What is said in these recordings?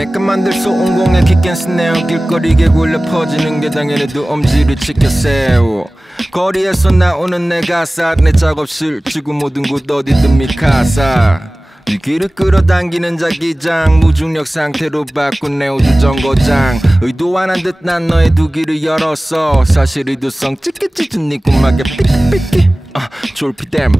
내가 만들 소음공에 깊게 스네어. 길거리 개굴려 퍼지는 게 당연히도 엄지를 지켜 세워. 거리에서 나오는 내 가사 내 작업실. 지구 모든 곳 어디든 미카사. 이 길을 끌어당기는 자기장. 무중력 상태로 바꾼 내 우주 정거장. 의도 안 한 듯 난 너의 두 길을 열었어. 사실 의도성 찢은 네 꿈막에 삐끼삐끼. 아, 졸피댐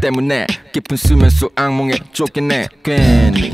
때문에 깊은 수면 속 악몽에 쫓겨내 괜히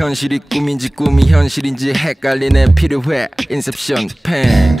현실이 꿈인지 꿈이 현실인지 헷갈리네 필요해. 인셉션 팽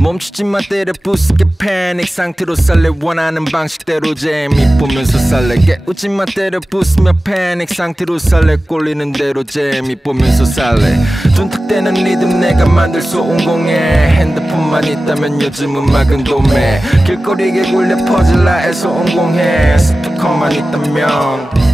멈추지 마 때려 부스게 패닉 상태로 살래 원하는 방식대로 재미 보면서 살래. 깨우지 마 때려 부스며 패닉 상태로 살래 꼴리는 대로 재미 보면서 살래. 둔탁대는 리듬 내가 만들 소음공에 핸드폰만 있다면 요즘 음악은 도매. 길거리에 굴려 퍼질 나의 소음공에 스피커만 있다면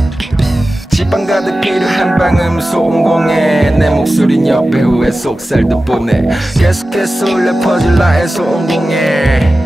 지방 가득 필요한 방음 소음공에 내 목소린 옆에 후에 속살도 보내 계속해서 울려 퍼질 나의 소음공에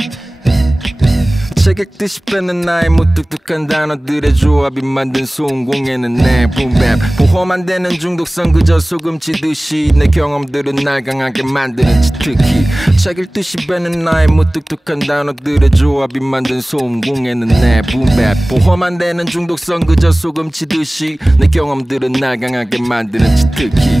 책읽듯이 빼는 나의 무뚝뚝한 단어들의 조합이 만든 소음공에는 내 붐뱀 보험 안 되는 중독성 그저 소금 치듯이 내 경험들은 날 강하게 만드는 지 특히 책 읽듯이 빼는 나의 무뚝뚝한 단어들의 조합이 만든 소음공에는 내 붐뱀 보험 안 되는 중독성 그저 소금 치듯이 내 경험들은 날 강하게 만드는 지 특히.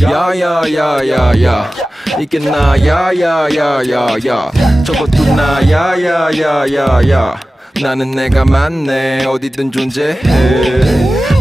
야야야야야 이게 나 야야야야야 저것도 나 야야야야야 나는 내가 맞네 어디든 존재해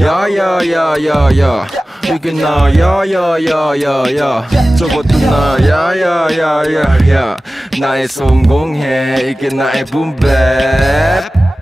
야야야야야 이게 나 야야야야야 저것도 나 야야야야야 나의 성공해 이게 나의 붐백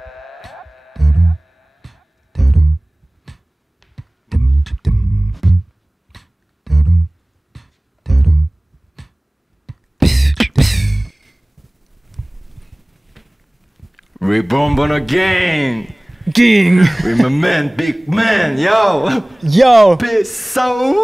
Reborn born again king with my man big man yo yo peace out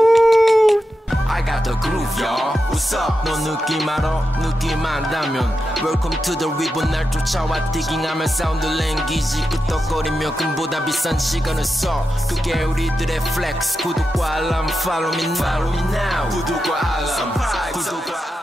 I got the groove y'all What's up 너 느낌 알아 느낌 안다면 Welcome to the ribbon 날 쫓아와 디깅하며 사운드 랭귀지 끄떡거리며 금보다 비싼 시간을 써 그게 우리들의 플렉스 구독과 알람 follow me now, follow me now. 구독과 알람 구독과 알람